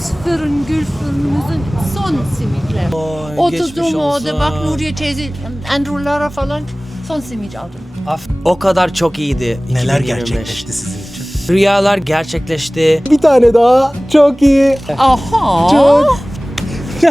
Simitimiz fırın, gül fırınımızın son simitler. Oy, Oturdum orada bak. Nuriye teyze, Andrew'lara falan son simit aldım. Af- O kadar çok iyiydi. Neler 2025. gerçekleşti sizin için? Rüyalar gerçekleşti. Bir tane daha. Çok iyi. Aha! Çok.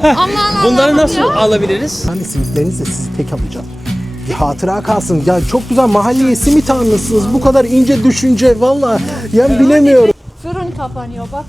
Aman Bunları nasıl ya. alabiliriz? Hani simitlerinizle sizi tek alacağım. Bir hatıra kalsın. Ya çok güzel mahalleye simit almışsınız. Bu kadar ince düşünce valla. Ya bilemiyorum. Fırın kapanıyor bak.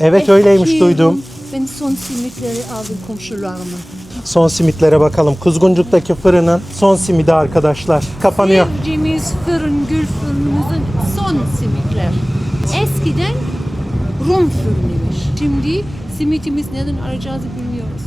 Evet öyleymiş Eski duydum. Ben son simitleri aldım komşularımın. Son simitlere bakalım. Kuzguncuk'taki fırının son simidi arkadaşlar. Kapanıyor. Sevdiğimiz fırın, gül fırınımızın son simitler. Eskiden Rum fırınıymış. Şimdi simitimiz neden arayacağızı bilmiyoruz.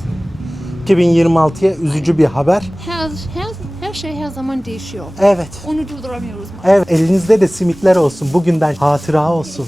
2026'ya üzücü bir haber. Her, her, her şey her zaman değişiyor. Evet. Onu durduramıyoruz. Evet elinizde de simitler olsun. Bugünden hatıra olsun.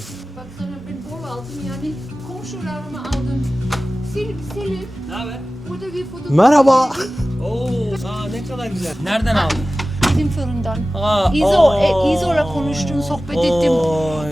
Merhaba. Oo, aa ne kadar güzel. Nereden aldın? Bizim fırından. Aa, İzo, oo. e, İzo'la konuştum, sohbet ettim.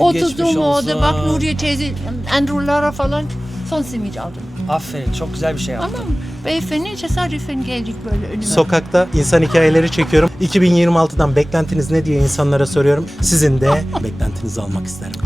Oy, geçmiş Oturdum orada bak. Nuriye teyze, Andrew'lara falan son simit aldım. Aferin çok güzel bir şey yaptın. Ama beyefendi tesadüfen geldik böyle önüme. Sokakta insan hikayeleri çekiyorum. 2026'dan beklentiniz ne diye insanlara soruyorum. Sizin de beklentinizi almak isterim.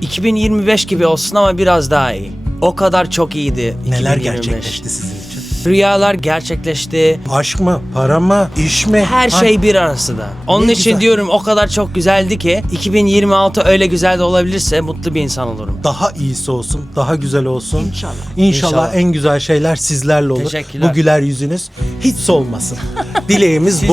2025 gibi olsun ama biraz daha iyi. O kadar çok iyiydi. Neler 2025. gerçekleşti sizin? Rüyalar gerçekleşti. Aşk mı? Para mı? İş mi? Her Ha? şey bir arasında. Onun Ne için güzel. diyorum o kadar çok güzeldi ki 2026 öyle güzel de olabilirse mutlu bir insan olurum. Daha iyisi olsun, daha güzel olsun. İnşallah. İnşallah, İnşallah. en güzel şeyler sizlerle olur. Teşekkürler. Bu güler yüzünüz hiç solmasın. Dileğimiz bu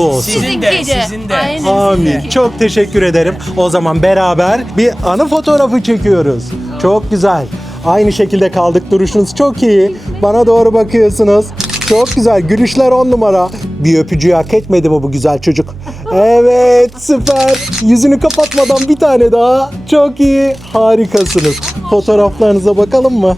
olsun. Sizin de, sizin de. Aynen. Amin. Çok teşekkür ederim. O zaman beraber bir anı fotoğrafı çekiyoruz. Çok güzel. Aynı şekilde kaldık. Duruşunuz çok iyi. Bana doğru bakıyorsunuz. Çok güzel. Gülüşler on numara. Bir öpücüğü hak etmedi mi bu güzel çocuk? Evet süper. Yüzünü kapatmadan bir tane daha. Çok iyi. Harikasınız. Fotoğraflarınıza bakalım mı?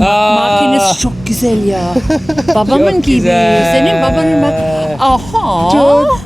Aa, Makinesi çok güzel ya. Babamın Çok gibi. güzel. Senin babanın bak. Aha. Çok.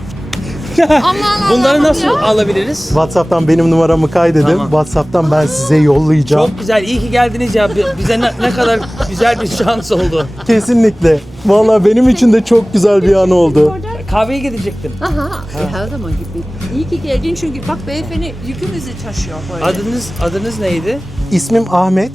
Aman Bunları Allah'ım nasıl ya. alabiliriz? WhatsApp'tan benim numaramı kaydedin. Tamam. WhatsApp'tan ben size yollayacağım. Çok güzel. iyi ki geldiniz ya. Bi- Bize ne, ne kadar güzel bir şans oldu. Kesinlikle. Vallahi benim için de çok güzel bir an oldu. Kahveye gidecektim. Aha. E, her zaman gibi. İyi ki geldin çünkü bak beyefendi yükümüzü taşıyor böyle. Adınız adınız neydi? İsmim Ahmet.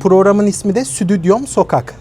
Programın ismi de Stüdyom Sokak.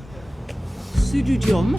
Stüdyom.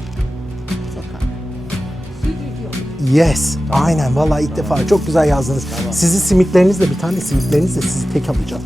Yes. Aynen. Vallahi ilk defa çok güzel yazdınız. Sizi simitlerinizle bir tane simitlerinizle sizi tek alacağım.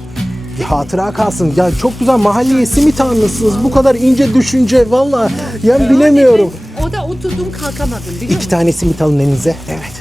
Bir hatıra kalsın. Ya çok güzel mahalleye simit almışsınız. Bu kadar ince düşünce vallahi ya bilemiyorum. O da oturdum kalkamadım biliyor İki tane simit alın elinize. Evet.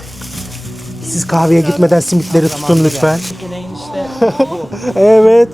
Siz kahveye gitmeden simitleri tutun lütfen. Evet.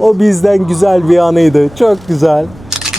O bizden güzel bir anıydı. Çok güzel.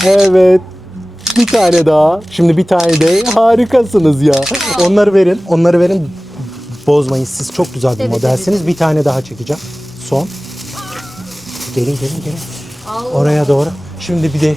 Evet. Bir tane daha. Şimdi bir tane de harikasınız ya. Onları verin. Onları verin. Bozmayın. Siz çok güzel bir Evet, modelsiniz. Bir tane daha çekeceğim. Son. Gelin gelin gelin. Oraya doğru. Şimdi bir de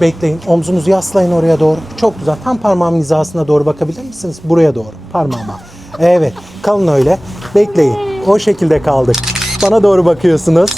bekleyin. Omzunuzu yaslayın oraya doğru. Çok güzel. Tam parmağımın hizasına doğru bakabilir misiniz? Buraya doğru. Parmağıma. Evet. Kalın öyle. Bekleyin. O şekilde kaldık. Bana doğru bakıyorsunuz.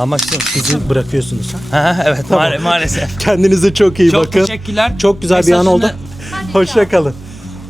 Ama işte- Bizi bırakıyorsunuz. Ha? Evet maal- maalesef. Kendinize çok iyi Çok bakın. teşekkürler. Çok güzel bir an Mesajını- oldu. Hoşça kalın.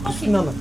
Hüsnü Hanım.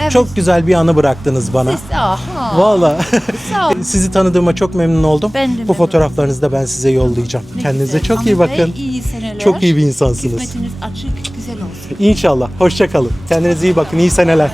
Evet. Çok güzel bir anı bıraktınız bana. Aha. Valla. Sağ ol. Sizi tanıdığıma çok memnun oldum. Ben de Bu memnun fotoğraflarınızı da ben size yollayacağım. Ne Kendinize güzel. çok iyi bakın. iyi seneler. Çok iyi bir insansınız. Hizmetiniz açık, güzel olsun. İnşallah. Hoşça kalın. Kendinize iyi bakın. İyi seneler.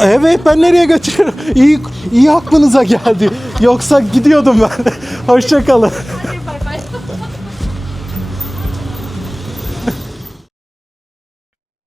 Evet ben nereye götürüyorum? İyi, iyi aklınıza geldi. Yoksa gidiyordum ben. Hoşça kalın. Hadi bay bay.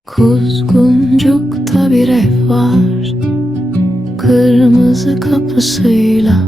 Kuzguncuk'ta bir ev var Kırmızı kapısıyla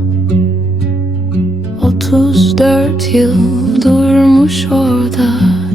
34 yıl durmuş orada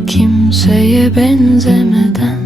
Kimseye benzemeden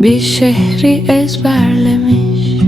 bir şehri ezberlemiş.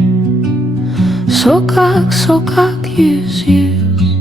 Sokak sokak yüz yüz.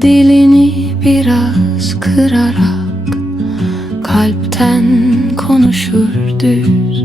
Dilini biraz kırarak Kalpten konuşur düz.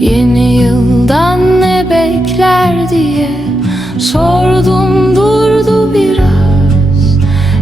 Yeni yıldan ne bekler diye Sordum durdu biraz.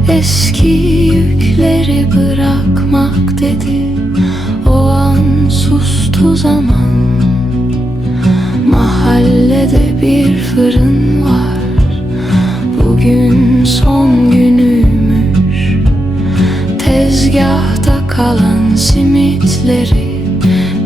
Eski yükleri bırakmak dedi. Fırın var. Bugün son günümüş Tezgahta kalan simitleri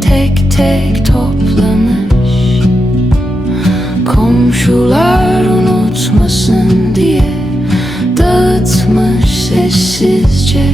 Tek tek toplamış. Komşular unutmasın diye Dağıtmış sessizce.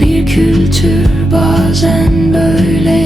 Bir kültür bazen böyle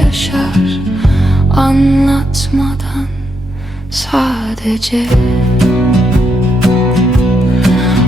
sadece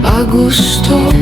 Ağustos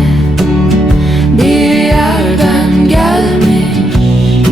bir yerden gelmiş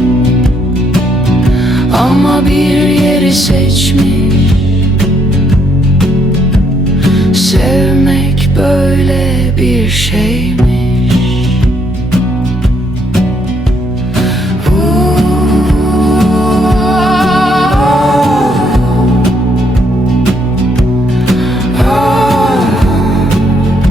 Ama bir yeri seçmiş. Sevmek böyle bir şeymiş Kırmızı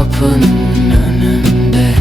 kapının önünde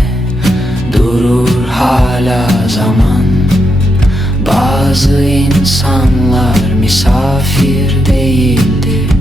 Durur hala zaman. Bazı insanlar misafir değildir.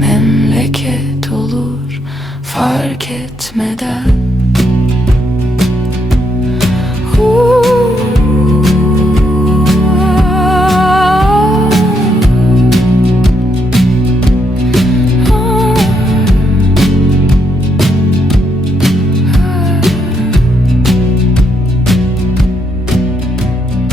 Memleket olur fark etmeden